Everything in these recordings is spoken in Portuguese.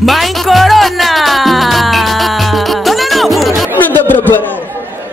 Mãe Corona! Olha novo! Não dá pra parar.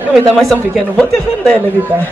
Não me dá mais são pequeno, vou te ofender, Levita.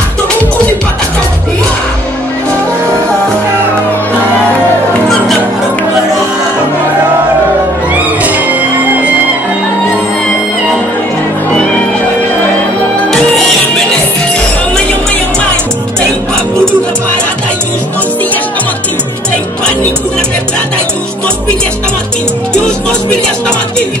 Filhos estão aqui. Tem pânico na quebrada e os meus filhos aqui. E os meus filhos aqui.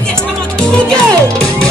Por quê?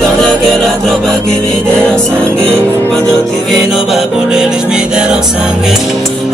Toda aquela tropa que me deram sangue Quando eu te vi no bagulho eles me deram sangue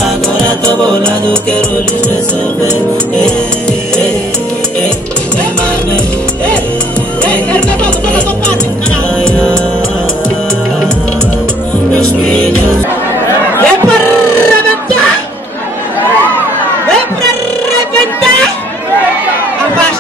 Agora tô bolado, quero lhes resolver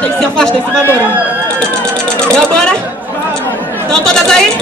Afastem-se, afastem-se, vamos embora. Vamos embora? Estão todas aí?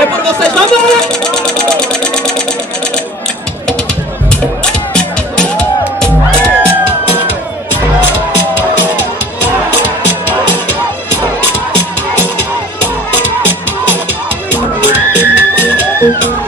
É por vocês, vamos embora! Thank